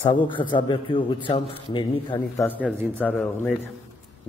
Ցավոք խծաբերդի ուղությամբ մեր մի քանի տասնյակ զինծառայողներ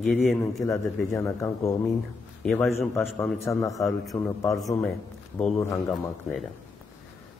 գերի են ընկել ադրբեջանական կողմին եւ այժմ պաշտպանության նախարարությունը բարձում է բոլոր հանգամանքները։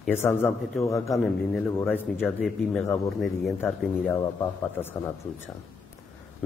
Ես անձամբ հետեւողական եմ լինելու, որ այս միջադեպի մեղավորները ենթարկվեն իրավապահ պատասխանատվության։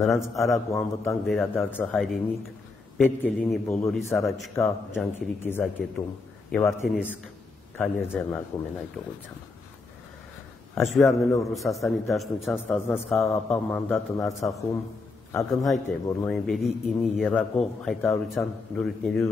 Նրանց արագ ու անվտանգ վերադարձը հայրենիք պետք է լինի բոլորիս առաջկա ջանքերի կիզակետում եւ արդեն իսկ քայլեր ձեռնարկում են այդ ուղղությամբ։ Հաշվի առնելով Ռուսաստանի Դաշնության ստանձնած խաղաղապահ մանդատն Արցախում ակնհայտ է, որ նոյեմբերի 9-ի երակող հայտարարության դուրույթների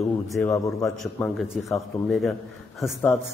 ու ձևավորված շփման գծի խախտումները հստած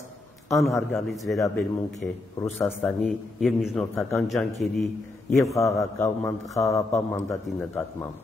անհարգալից վերաբերմունք է Ռուսաստանի եւ միջնորդական ջանքերի եւ խաղաղապահ մանդատի նկատմամբ։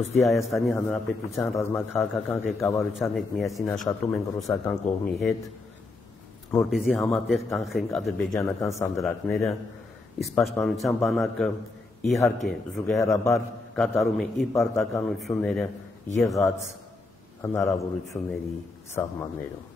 Ոստի Հայաստանի Հանրապետության ռազմաքաղաքական ղեկավարության հետ միասին աշխատում ենք ռուսական կողմի հետ որպեսզի համատեղ կանխենք ադրբեջանական սանդրակները, իսկ պաշտպանության բանակը իհարկե զուգահեռաբար կատարում է իր պարտականությունները եղած հնարավորությունների սահմաններում։